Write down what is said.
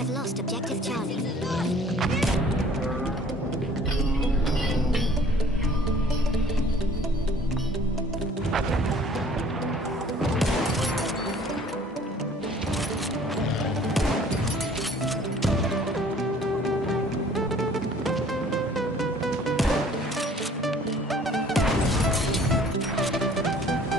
Have lost objective Charlie.